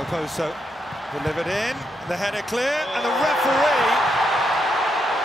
Raposo delivered in, the header clear, and the referee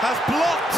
has blocked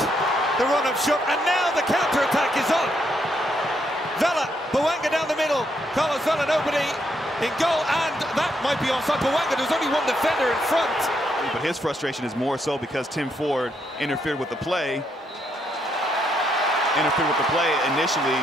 the run of shot, and now the counter-attack is on. Vela, Bouanga down the middle, Carlos Vela opening in goal, and that might be onside. Bouanga, there's only one defender in front. But his frustration is more so because Tim Ford interfered with the play. Interfered with the play initially.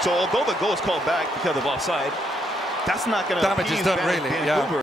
So although the goal is called back because of offside, that's not going to damage is done really. Yeah.